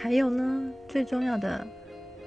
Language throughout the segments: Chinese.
还有呢最重要的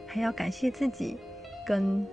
还要感谢自己跟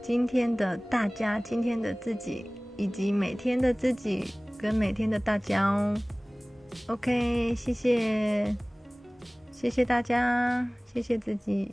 今天的大家今天的自己以及每天的自己跟每天的大家哦。Ok 谢谢谢谢大家谢谢自己。